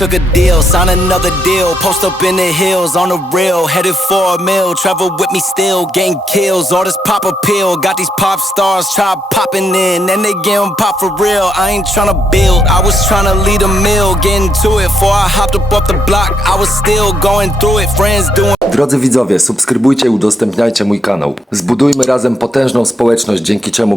took a deal, sign another deal. Post up in the hills on the real, headed for a mill. Travel with me still, getting kills. All this pop appeal, got these pop stars try popping in, and they getting pop for real. I ain't tryna build, I was tryna lead a mill, getting to it. Before I hopped up off the block, I was still going through it. Friends doing. Drodzy widzowie, subskrybujcie i udostępniajcie mój kanał. Zbudujmy razem potężną społeczność, dzięki czemu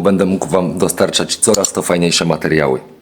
będę mógł Wam dostarczać coraz to fajniejsze materiały.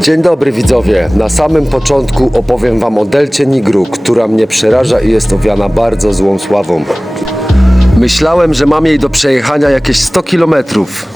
Dzień dobry widzowie. Na samym początku opowiem Wam o Delcie Nigru, która mnie przeraża i jest owiana bardzo złą sławą. Myślałem, że mam jej do przejechania jakieś 100 km.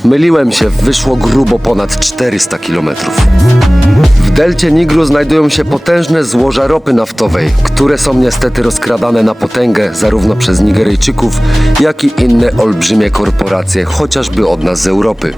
Myliłem się, wyszło grubo ponad 400 km. W delcie Nigru znajdują się potężne złoża ropy naftowej, które są niestety rozkradane na potęgę zarówno przez Nigeryjczyków, jak i inne olbrzymie korporacje, chociażby od nas z Europy.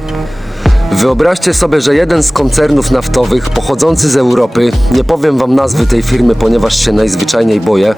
Wyobraźcie sobie, że jeden z koncernów naftowych pochodzący z Europy, nie powiem wam nazwy tej firmy, ponieważ się najzwyczajniej boję,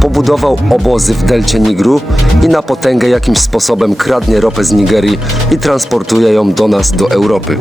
pobudował obozy w delcie Nigru i na potęgę jakimś sposobem kradnie ropę z Nigerii i transportuje ją do nas, do Europy.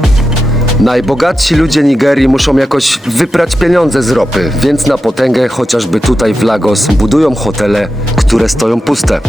Najbogatsi ludzie Nigerii muszą jakoś wyprać pieniądze z ropy, więc na potęgę, chociażby tutaj w Lagos, budują hotele, które stoją puste.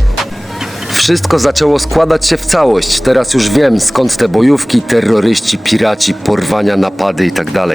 Wszystko zaczęło składać się w całość. Teraz już wiem skąd te bojówki, terroryści, piraci, porwania, napady itd.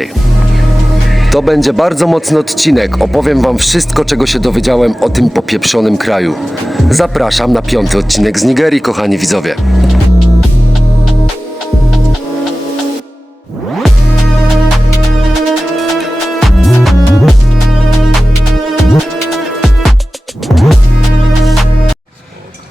To będzie bardzo mocny odcinek. Opowiem wam wszystko, czego się dowiedziałem o tym popieprzonym kraju. Zapraszam na piąty odcinek z Nigerii, kochani widzowie.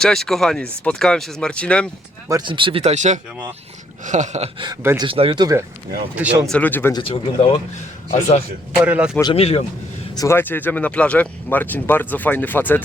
Cześć kochani, spotkałem się z Marcinem. Marcin, przywitaj się. Siema. Będziesz na YouTubie. Tysiące ludzi będzie cię oglądało, a za parę lat może milion. Słuchajcie, jedziemy na plażę. Marcin bardzo fajny facet.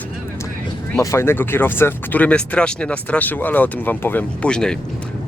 Ma fajnego kierowcę, który mnie strasznie nastraszył, ale o tym wam powiem później.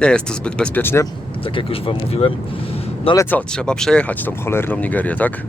Nie jest to zbyt bezpiecznie, tak jak już wam mówiłem. No ale co, trzeba przejechać tą cholerną Nigerię, tak?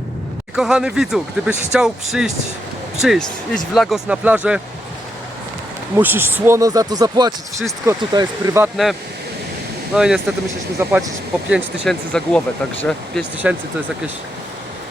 Kochany widzu, gdybyś chciał przyjść, przyjść, iść w Lagos na plażę, musisz słono za to zapłacić. Wszystko tutaj jest prywatne. No i niestety musieliśmy zapłacić po 5 tysięcy za głowę, także 5 tysięcy to jest jakieś...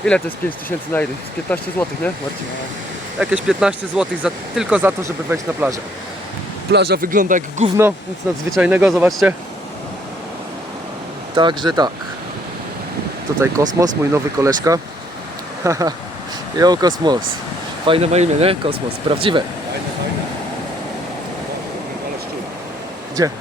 Ile to jest 5 tysięcy na jeden? To jest 15 zł, nie Marcin? Jakieś 15 zł za, tylko za to, żeby wejść na plażę. Plaża wygląda jak gówno, nic nadzwyczajnego, zobaczcie. Także tak. Tutaj Kosmos, mój nowy koleżka. Haha, Yo Kosmos. Fajne ma imię, nie? Kosmos, prawdziwe. Fajne, fajne. Ale szczur. Gdzie?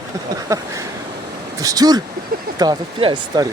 To szczur? Ta, to pies, stary.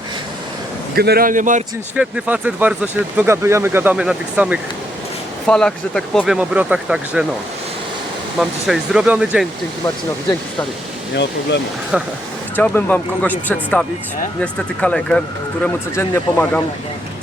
Generalnie Marcin, świetny facet, bardzo się dogadujemy, gadamy na tych samych falach, że tak powiem, obrotach, także no. Mam dzisiaj zrobiony dzień dzięki Marcinowi, dzięki stary. Nie ma problemu. Chciałbym Wam kogoś przedstawić, niestety kalekę, któremu codziennie pomagam,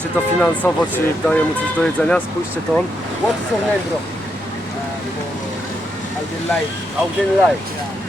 czy to finansowo, czy daję mu coś do jedzenia. Spójrzcie to on. What is your name, bro? Auden Lai.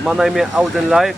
Ma na imię Auden Lai.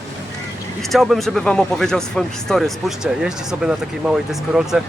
I chciałbym, żeby Wam opowiedział swoją historię. Spójrzcie, jeździ sobie na takiej małej deskorolce.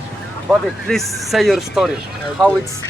Buddy, please say your story. How it's,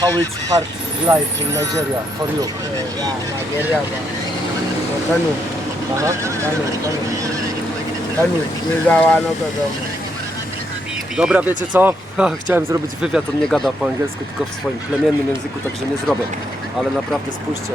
how it's hard life in Nigeria for you. Nigeria ba. Kanu. Aha. Kano, Kano. Kano, Gezawa no wiadomo. Dobra, wiecie co? Chciałem zrobić wywiad, on nie gada po angielsku, tylko w swoim plemiennym języku, także nie zrobię. Ale naprawdę spójrzcie.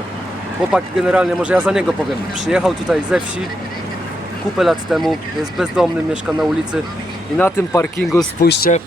Chłopak generalnie, może ja za niego powiem, przyjechał tutaj ze wsi kupę lat temu, jest bezdomny, mieszka na ulicy i na tym parkingu, spójrzcie,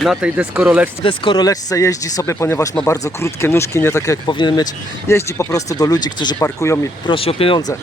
na tej deskoroleczce. Deskoroleczce jeździ sobie, ponieważ ma bardzo krótkie nóżki, nie takie jak powinien mieć. Jeździ po prostu do ludzi, którzy parkują i prosi o pieniądze.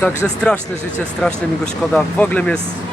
Także straszne życie, strasznie mi go szkoda. W ogóle jest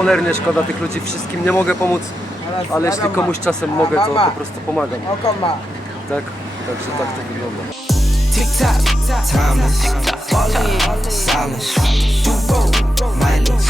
cholernie szkoda tych ludzi. Wszystkim nie mogę pomóc, ale jeśli komuś czasem mogę, to po prostu pomagam. Tak? Także tak to wygląda. Tick tock, timeless. Fall in, silence. You roll, mindless.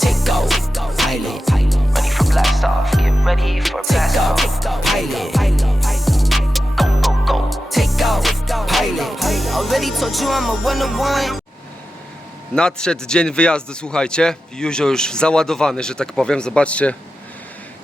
Take off, pilot. Ready for blast off. Get ready for blast off. Pilot. Go, go, go. Take off, pilot. Already told you I'm a one to one. Nadszedł dzień wyjazdu, słuchajcie. Juzio już załadowany, że tak powiem. Zobaczcie,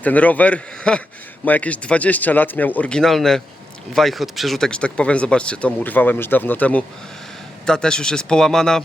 ten rower ha, ma jakieś 20 lat, miał oryginalne wajchy od przerzutek, że tak powiem. Zobaczcie, tą urwałem już dawno temu. Ta też już jest połamana,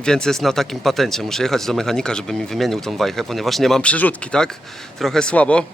więc jest na takim patencie. Muszę jechać do mechanika, żeby mi wymienił tą wajchę, ponieważ nie mam przerzutki, tak? Trochę słabo.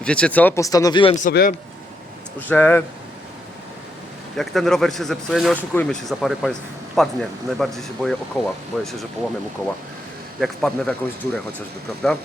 Wiecie co? Postanowiłem sobie, że jak ten rower się zepsuje, nie oszukujmy się, za parę państw padnie. Najbardziej się boję o koła. Boję się, że połamę mu koła. Jak wpadnę w jakąś dziurę chociażby, prawda?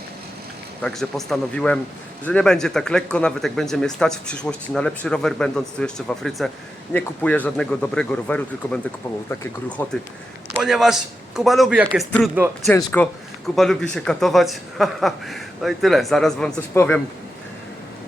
Także postanowiłem, że nie będzie tak lekko, nawet jak będzie mnie stać w przyszłości na lepszy rower, będąc tu jeszcze w Afryce. Nie kupuję żadnego dobrego roweru, tylko będę kupował takie gruchoty, ponieważ Kuba lubi jak jest trudno, ciężko. Kuba lubi się katować. no i tyle, zaraz wam coś powiem.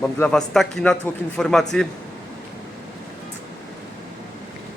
Mam dla was taki natłok informacji.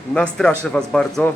Nastraszę was bardzo.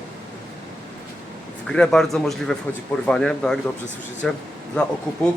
Grę bardzo możliwe wchodzi porwanie, tak, dobrze słyszycie? Dla okupu.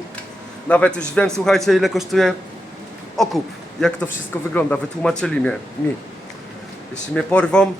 Nawet już wiem, słuchajcie, ile kosztuje okup. Jak to wszystko wygląda, wytłumaczyli mnie, mi. Jeśli mnie porwą,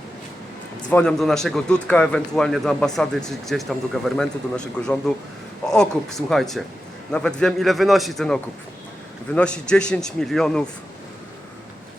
dzwonią do naszego Dudka, ewentualnie do ambasady, czy gdzieś tam do governmentu, do naszego rządu o okup, słuchajcie. Nawet wiem, ile wynosi ten okup. Wynosi 10 milionów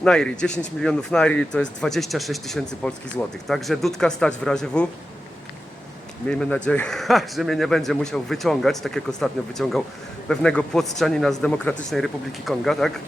nairi. 10 milionów nairi to jest 26 tysięcy polskich złotych. Także Dudka stać w razie W. Miejmy nadzieję, że mnie nie będzie musiał wyciągać, tak jak ostatnio wyciągał pewnego płotczanina z Demokratycznej Republiki Konga, tak?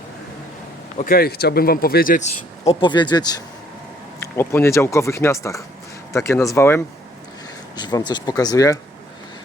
Okej, chciałbym wam powiedzieć, opowiedzieć o poniedziałkowych miastach. Takie nazwałem, że wam coś pokazuję.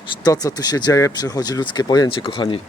Że To, co tu się dzieje, przechodzi ludzkie pojęcie, kochani.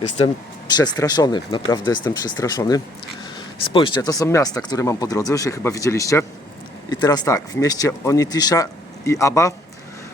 Jestem przestraszony, naprawdę jestem przestraszony. Spójrzcie, to są miasta, które mam po drodze, już je chyba widzieliście. I teraz tak, w mieście Onitisha i Aba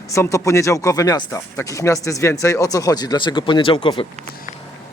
są to poniedziałkowe miasta. Takich miast jest więcej. O co chodzi? Dlaczego poniedziałkowe?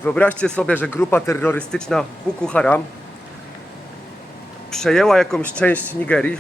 Wyobraźcie sobie, że grupa terrorystyczna Boko Haram przejęła jakąś część Nigerii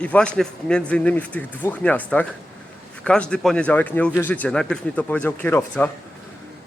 i właśnie w, między innymi w tych dwóch miastach w każdy poniedziałek, nie uwierzycie, najpierw mi to powiedział kierowca,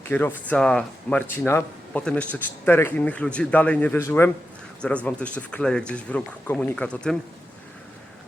kierowca Marcina, potem jeszcze czterech innych ludzi, dalej nie wierzyłem, zaraz wam to jeszcze wkleję gdzieś w róg komunikat o tym.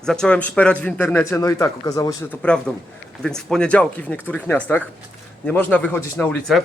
Zacząłem szperać w internecie, no i tak, okazało się to prawdą. Więc w poniedziałki w niektórych miastach nie można wychodzić na ulicę.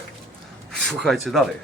Słuchajcie dalej.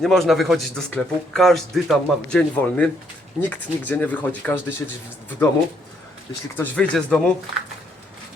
Nie można wychodzić do sklepu, każdy tam ma dzień wolny, nikt nigdzie nie wychodzi, każdy siedzi w, w domu. Jeśli ktoś wyjdzie z domu,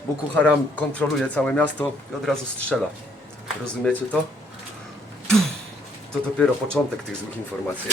Boko Haram kontroluje całe miasto i od razu strzela. Rozumiecie to? To dopiero początek tych złych informacji.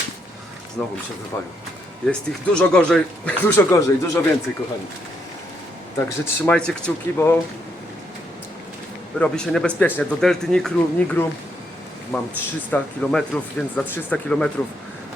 Znowu mi się wywalił. Jest ich dużo gorzej, dużo gorzej, dużo więcej, kochani. Także trzymajcie kciuki, bo robi się niebezpiecznie. Do delty Nigru, Nigru mam 300 km, więc za 300 km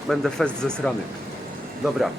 będę fest zesrany. Dobra,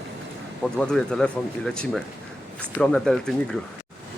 podładuję telefon i lecimy w stronę delty Nigru.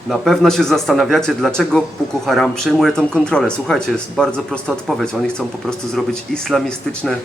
Na pewno się zastanawiacie, dlaczego Boko Haram przejmuje tą kontrolę. Słuchajcie, jest bardzo prosta odpowiedź. Oni chcą po prostu zrobić islamistyczne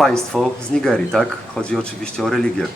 państwo z Nigerii, tak? Chodzi oczywiście o religię.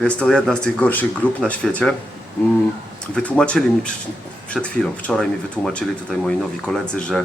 Jest to jedna z tych gorszych grup na świecie. Mm, Wytłumaczyli mi przed chwilą, wczoraj mi wytłumaczyli tutaj moi nowi koledzy, że,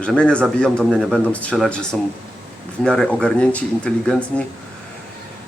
że mnie nie zabiją, do mnie nie będą strzelać, że są w miarę ogarnięci, inteligentni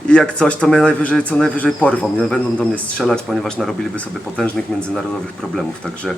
i jak coś, to mnie najwyżej, co najwyżej porwą. Nie będą do mnie strzelać, ponieważ narobiliby sobie potężnych międzynarodowych problemów, także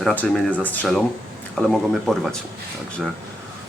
raczej mnie nie zastrzelą, ale mogą mnie porwać. Także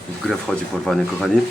w grę wchodzi porwanie, kochani.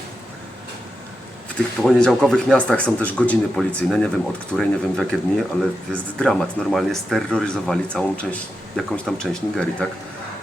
W tych poniedziałkowych miastach są też godziny policyjne, nie wiem od której, nie wiem w jakie dni, ale jest dramat. Normalnie steroryzowali całą część, jakąś tam część Nigerii, tak?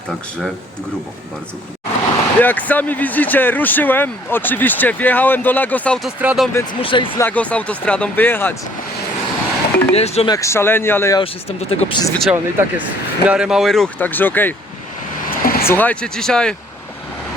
Także grubo, bardzo grubo. Jak sami widzicie, ruszyłem. Oczywiście wjechałem do Lagos autostradą, więc muszę iść z Lagos autostradą wyjechać. Jeżdżą jak szaleni, ale ja już jestem do tego przyzwyczajony i tak jest w miarę mały ruch, także okej. Słuchajcie, dzisiaj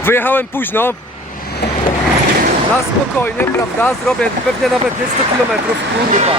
wyjechałem późno, na spokojnie, prawda? Zrobię pewnie nawet nie 100 km. Kurwa.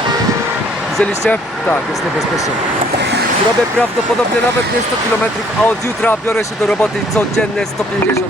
Widzieliście? Tak, jest niebezpieczne. Zrobię prawdopodobnie nawet nie 100 km, a od jutra biorę się do roboty codziennie 150.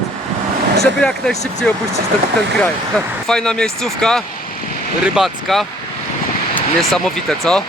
Żeby jak najszybciej opuścić ten, ten kraj. Fajna miejscówka rybacka. Niesamowite, co?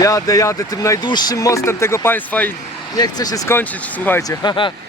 Jadę, jadę tym najdłuższym mostem tego państwa i nie chcę się skończyć, słuchajcie.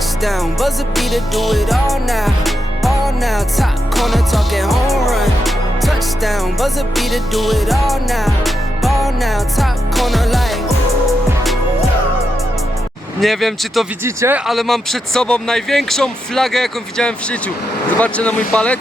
touchdown, buzzer beater, do it all now. now. Top corner talking home run. Touchdown, buzzer beater, do it all now. Ball now, top corner like. Nie wiem, czy to widzicie, ale mam przed sobą największą flagę, jaką widziałem w życiu. Zobaczcie na mój palec,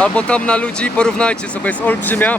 albo tam na ludzi, porównajcie sobie, jest olbrzymia.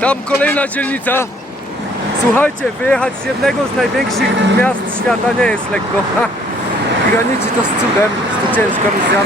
Tam kolejna dzielnica. Słuchajcie, wyjechać z jednego z największych miast świata nie jest lekko. Graniczy to z cudem, jest to ciężka misja.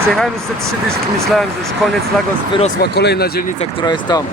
Przejechałem już te trzy dyszki, myślałem, że już koniec Lagos, wyrosła kolejna dzielnica, która jest tam.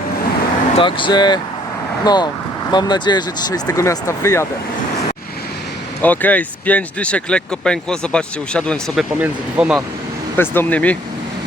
Także, no, mam nadzieję, że dzisiaj z tego miasta wyjadę. Okej, z pięć dyszek lekko pękło. Zobaczcie, usiadłem sobie pomiędzy dwoma bezdomnymi.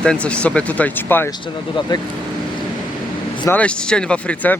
Ten coś sobie tutaj ćpa jeszcze na dodatek. Znaleźć cień w Afryce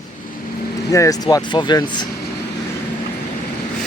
nie jest łatwo, więc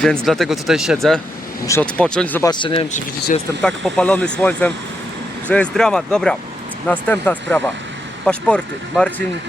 więc dlatego tutaj siedzę. Muszę odpocząć. Zobaczcie, nie wiem czy widzicie, jestem tak popalony słońcem, że jest dramat. Dobra, następna sprawa. Paszporty. Marcin,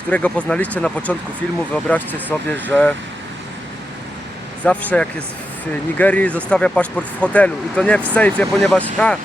którego poznaliście na początku filmu, wyobraźcie sobie, że zawsze jak jest w Nigerii zostawia paszport w hotelu i to nie w sejfie, ponieważ ha,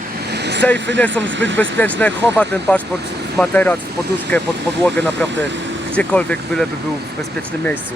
sejfy nie są zbyt bezpieczne, chowa ten paszport w materac, w poduszkę, pod podłogę, naprawdę gdziekolwiek, byleby był w bezpiecznym miejscu.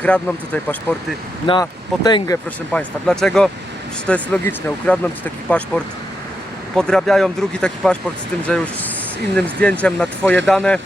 Kradną tutaj paszporty na potęgę, proszę Państwa. Dlaczego? Przecież to jest logiczne, ukradną Ci taki paszport, podrabiają drugi taki paszport z tym, że już z innym zdjęciem na Twoje dane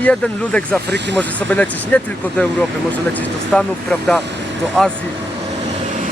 i jeden ludek z Afryki może sobie lecieć nie tylko do Europy, może lecieć do Stanów, prawda, do Azji,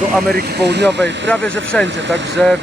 do Ameryki Południowej, prawie że wszędzie, także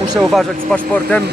muszę uważać z paszportem.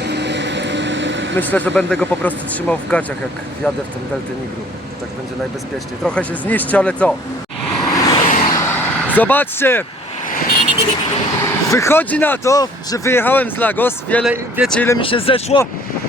Myślę, że będę go po prostu trzymał w gaciach, jak wjadę w ten Deltę Nigru. Tak będzie najbezpieczniej. Trochę się zniszczy, ale co? Zobaczcie! Wychodzi na to, że wyjechałem z Lagos. Wiele, wiecie ile mi się zeszło?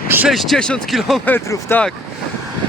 60 km, tak.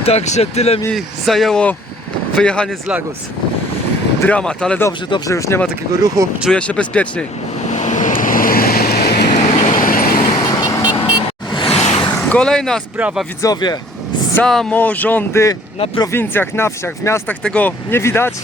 Także tyle mi zajęło wyjechanie z Lagos. Dramat, ale dobrze, dobrze, już nie ma takiego ruchu. Czuję się bezpieczniej. Kolejna sprawa, widzowie. Samorządy na prowincjach, na wsiach. W miastach tego nie widać,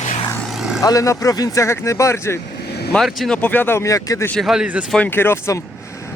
ale na prowincjach jak najbardziej. Marcin opowiadał mi, jak kiedyś jechali ze swoim kierowcą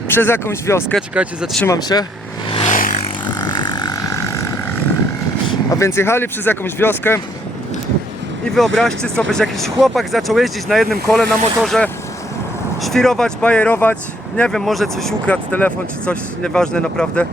przez jakąś wioskę. Czekajcie, zatrzymam się. A więc jechali przez jakąś wioskę i wyobraźcie sobie, że jakiś chłopak zaczął jeździć na jednym kole na motorze, świrować, bajerować. Nie wiem, może coś ukradł, telefon czy coś, nieważne naprawdę.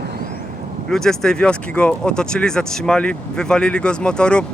Ludzie z tej wioski go otoczyli, zatrzymali, wywalili go z motoru,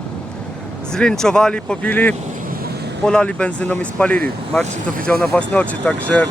zlinczowali, pobili, polali benzyną i spalili. Marcin to widział na własne oczy, także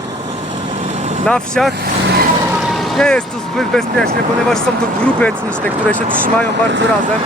na wsiach nie jest to zbyt bezpiecznie, ponieważ są to grupy etniczne, które się trzymają bardzo razem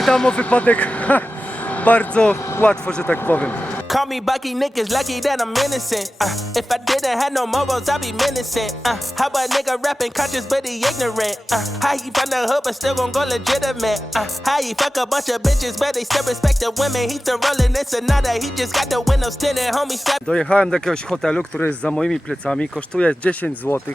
i tam o wypadek bardzo łatwo, że tak powiem. Call me Bucky lucky that I'm innocent. Uh, if I didn't have no morals, I'd be menacing. Uh, how nigga rapping conscious but he ignorant? Uh, how he the hood but still gon' go legitimate? Uh, how he fuck a bunch of bitches but they still respect the women? Rolling this another, he just got the windows tinted, homie. Step Dojechałem do jakiegoś hotelu, który jest za moimi plecami. Kosztuje 10 zł,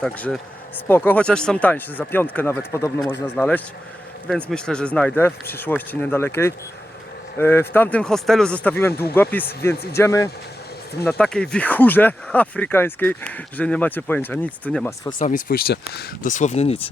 także spoko, chociaż są tańsze. Za piątkę nawet podobno można znaleźć, więc myślę, że znajdę w przyszłości niedalekiej. E, W tamtym hostelu zostawiłem długopis, więc idziemy z tym na takiej wichurze afrykańskiej, że nie macie pojęcia. Nic tu nie ma. Sami spójrzcie, dosłownie nic.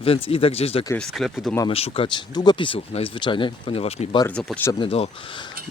Więc idę gdzieś do jakiegoś sklepu do mamy szukać długopisu najzwyczajniej, ponieważ mi bardzo potrzebny do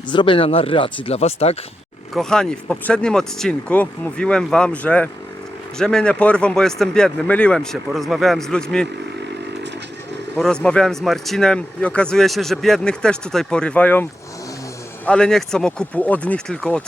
zrobienia narracji dla Was, tak? Kochani, w poprzednim odcinku mówiłem Wam, że, że mnie nie porwą, bo jestem biedny. Myliłem się, porozmawiałem z ludźmi, porozmawiałem z Marcinem i okazuje się, że biednych też tutaj porywają, ale nie chcą okupu od nich, tylko od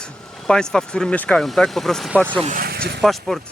państwa, w którym mieszkają, tak? Po prostu patrzą ci w paszport,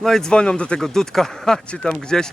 no i dzwonią do tego dudka, czy tam gdzieś.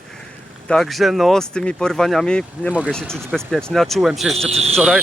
Także no, z tymi porwaniami nie mogę się czuć bezpieczny, a czułem się jeszcze przedwczoraj.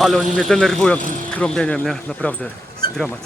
Ale oni mnie denerwują tym krąbieniem, nie? Naprawdę, jest dramat.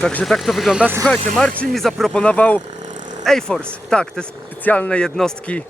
Także tak to wygląda. Słuchajcie, Marcin mi zaproponował A-Force. Tak, te specjalne jednostki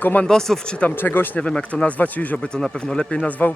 komandosów, czy tam czegoś, nie wiem jak to nazwać, Józio by to na pewno lepiej nazwał.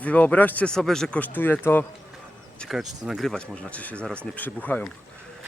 Wyobraźcie sobie, że kosztuje to... Ciekawe, czy to nagrywać można, czy się zaraz nie przybuchają.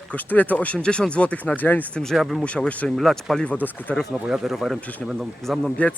Kosztuje to 80 zł na dzień, z tym, że ja bym musiał jeszcze im lać paliwo do skuterów, no bo jadę rowerem, przecież nie będą za mną biec.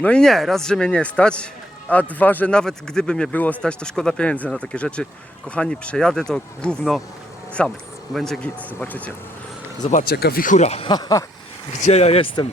No i nie, raz, że mnie nie stać, a dwa, że nawet gdyby mnie było stać, to szkoda pieniędzy na takie rzeczy. Kochani, przejadę to gówno sam. będzie git, zobaczycie. Zobaczcie jaka wichura. Gdzie ja jestem?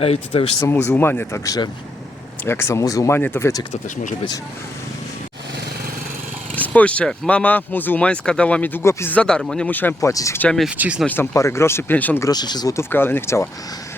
Ej, tutaj już są muzułmanie, także jak są muzułmanie, to wiecie kto też może być. Spójrzcie, mama muzułmańska dała mi długopis za darmo, nie musiałem płacić. Chciałem jej wcisnąć tam parę groszy, 50 groszy czy złotówkę, ale nie chciała.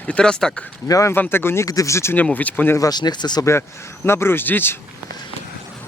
I teraz tak, miałem wam tego nigdy w życiu nie mówić, ponieważ nie chcę sobie nabruździć,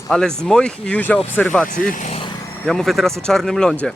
ale z moich i Juzia obserwacji, ja mówię teraz o czarnym lądzie,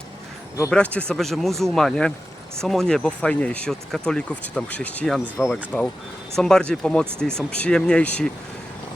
wyobraźcie sobie, że muzułmanie są o niebo fajniejsi od katolików czy tam chrześcijan, zwał jak zwał. Są bardziej pomocni, są przyjemniejsi,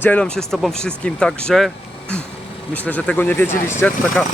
dzielą się z tobą wszystkim, także Myślę, że tego nie wiedzieliście. To taka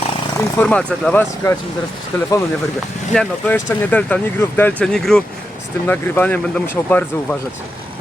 informacja dla Was. Czekajcie, mi zaraz z telefonu nie wyrwie. Nie no, to jeszcze nie Delta Nigru. W Delcie Nigru z tym nagrywaniem będę musiał bardzo uważać.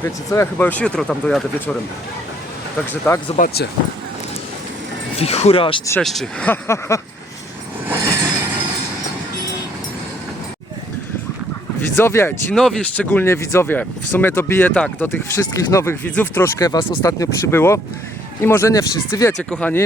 Wiecie co, ja chyba już jutro tam dojadę wieczorem. Także tak, zobaczcie. Wichura aż trzeszczy. Widzowie, ci nowi szczególnie widzowie, w sumie to bije tak, do tych wszystkich nowych widzów troszkę was ostatnio przybyło i może nie wszyscy wiecie, kochani,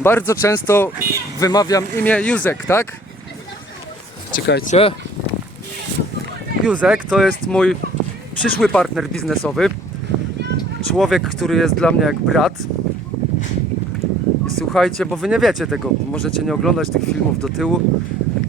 bardzo często wymawiam imię Józek, tak? Czekajcie. Józek to jest mój przyszły partner biznesowy, człowiek, który jest dla mnie jak brat. Słuchajcie, bo wy nie wiecie tego, możecie nie oglądać tych filmów do tyłu.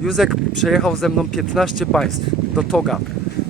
Józek przejechał ze mną 15 państw do Toga.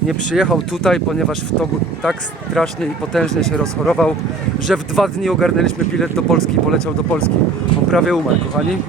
Nie przyjechał tutaj, ponieważ w Togu tak strasznie i potężnie się rozchorował, że w dwa dni ogarnęliśmy bilet do Polski i poleciał do Polski. On prawie umarł, kochani.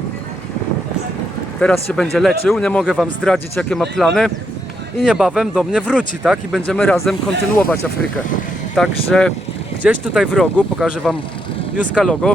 Teraz się będzie leczył, nie mogę wam zdradzić jakie ma plany i niebawem do mnie wróci, tak? I będziemy razem kontynuować Afrykę. Także gdzieś tutaj w rogu pokażę wam Józka logo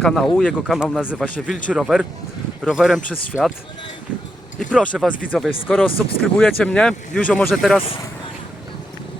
kanału. Jego kanał nazywa się Wilczy Rower. Rowerem przez świat. I proszę Was widzowie, skoro subskrybujecie mnie, Józio może teraz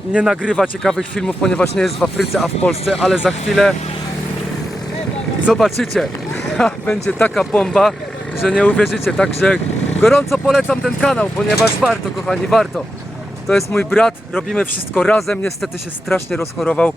nie nagrywa ciekawych filmów, ponieważ nie jest w Afryce, a w Polsce, ale za chwilę zobaczycie. Będzie taka bomba, że nie uwierzycie. Także gorąco polecam ten kanał, ponieważ warto, kochani, warto. To jest mój brat, robimy wszystko razem. Niestety się strasznie rozchorował.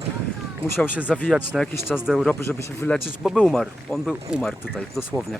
Musiał się zawijać na jakiś czas do Europy, żeby się wyleczyć, bo był umarł. On był umarł tutaj, dosłownie.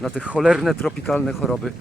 Na te cholerne, tropikalne choroby.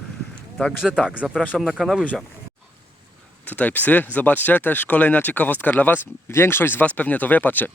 Także tak, zapraszam na kanał Józia. Tutaj psy, zobaczcie, też kolejna ciekawostka dla Was. Większość z Was pewnie to wie, patrzcie.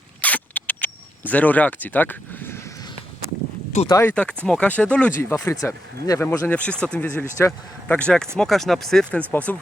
Zero reakcji, tak? Tutaj tak cmoka się do ludzi w Afryce. Nie wiem, może nie wszyscy o tym wiedzieliście. Także jak cmokasz na psy w ten sposób,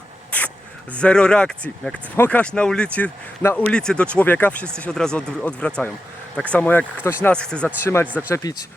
zero reakcji. Jak cmokasz na ulicy, na ulicy do człowieka, wszyscy się od razu odwr- odwracają. Tak samo jak ktoś nas chce zatrzymać, zaczepić,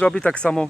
robi tak samo.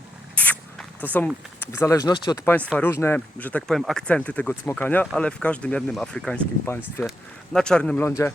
To są w zależności od państwa różne, że tak powiem, akcenty tego cmokania, ale w każdym jednym afrykańskim państwie na czarnym lądzie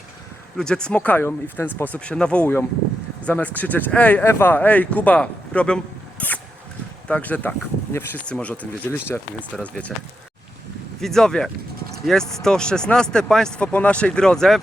ludzie cmokają i w ten sposób się nawołują. Zamiast krzyczeć ej Ewa, ej Kuba, robią Także tak, nie wszyscy może o tym wiedzieliście, więc teraz wiecie. Widzowie, jest to 16 państwo po naszej drodze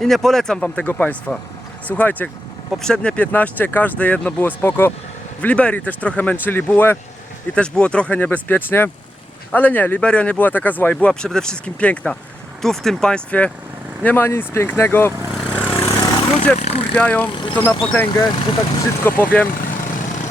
i nie polecam wam tego państwa. Słuchajcie, poprzednie 15, każde jedno było spoko. W Liberii też trochę męczyli bułę i też było trochę niebezpiecznie. Ale nie, Liberia nie była taka zła i była przede wszystkim piękna. Tu w tym państwie nie ma nic pięknego. Ludzie wkurwiają i to na potęgę, że tak brzydko powiem.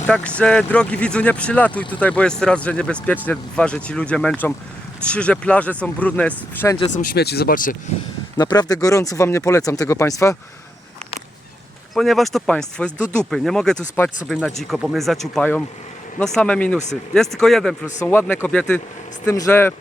Także drogi widzu, nie przylatuj tutaj, bo jest raz, że niebezpiecznie, dwa, że ci ludzie męczą. Trzy, że plaże są brudne, jest, wszędzie są śmieci, zobaczcie. Naprawdę gorąco wam nie polecam tego państwa, ponieważ to państwo jest do dupy. Nie mogę tu spać sobie na dziko, bo mnie zaciupają. No same minusy. Jest tylko jeden plus, są ładne kobiety, z tym, że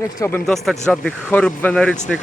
nie chciałbym dostać żadnych chorób wenerycznych,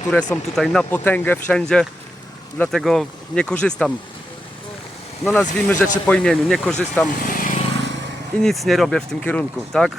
które są tutaj na potęgę wszędzie, dlatego nie korzystam no nazwijmy rzeczy po imieniu, nie korzystam i nic nie robię w tym kierunku, tak?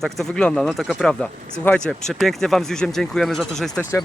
Tak to wygląda, no taka prawda. Słuchajcie, przepięknie Wam z Juziem dziękujemy za to, że jesteście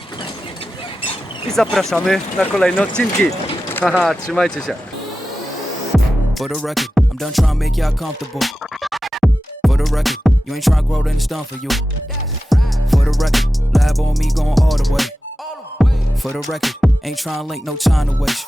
i zapraszamy na kolejne odcinki. Haha, trzymajcie się. For the record, I'm done trying to make y'all comfortable. For the record, you ain't trying to grow, then it's done for you. For the record, lab on me going all the way. For the record, ain't trying to link, no time to waste.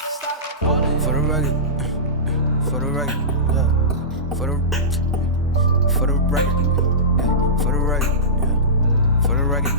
For the record, for the record. For the, for the record, for the record, for the record,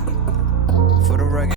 for the record.